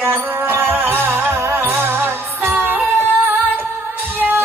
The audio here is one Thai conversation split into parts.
กันสัญญา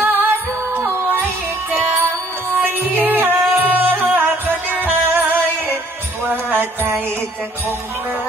ด้วยใจสัญาก็ได้ ว่าใจจะคงนั้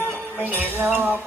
นไม่หลอก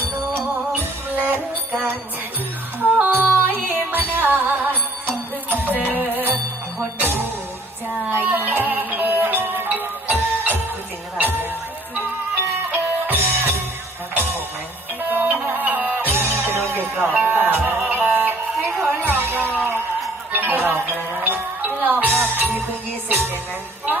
ยี่สิบเองนะว้า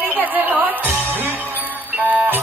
นี่แต่จะลด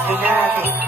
ดูหน้าสิ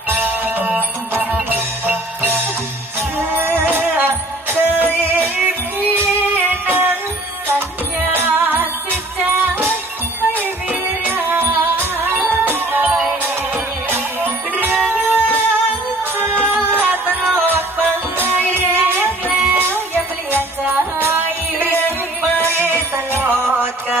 กา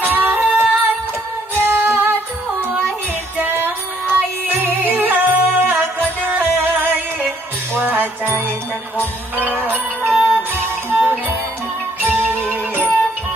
สัญญาด้วยใจก็ได้ ว่าใจจะคงมาพี่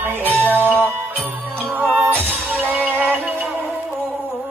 ไม่รอรอแล้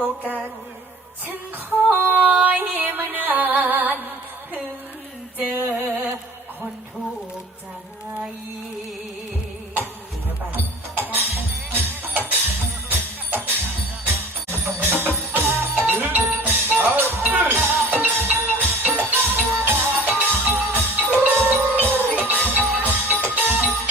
วกัน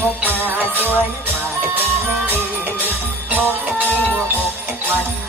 พบมาสวยกว่าไม่มีพบที่หัวอกวัน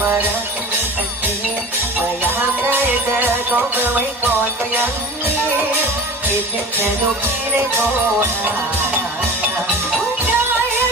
ว่ารักสักทีเมื่ออยามได้เจอก็เบอไว้ก่อนก็ยังดีคิดเพียแค่ดูกที่ได้โทรหาหัวใจ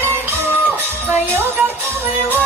เล่นคู่มาอยู่กับกูไม่ว่า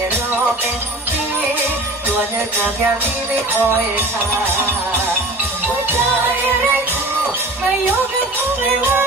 เป็นที่ตัวเธอเกิดอย่างนี้ไม่คอยชาหัวใจไรคู่ไม่ยกให้ทุกเลยว่า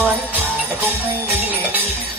มาสวยกว่าแต่คงไม่มี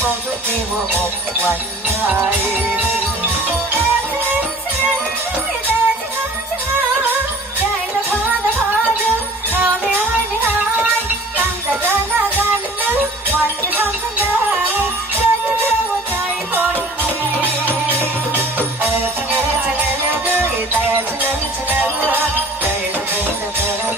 มองทุกทีหัวอกหวันไหว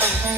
ต้องให้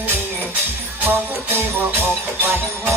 มองทุกทีหัวอกไปไหว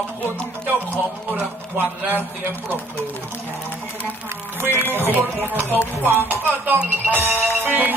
อบคุณเจ้าของรางวัลและเสียงปรบมือ มีคนสมหวังก็ต้อง มี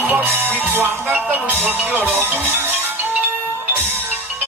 คนผิดหวังก็ต้องมีคนเชื่อรบ